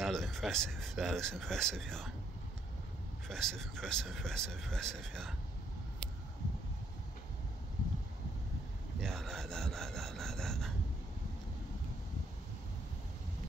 that looks impressive. That looks impressive, y'all. Impressive, impressive, impressive, impressive, y'all.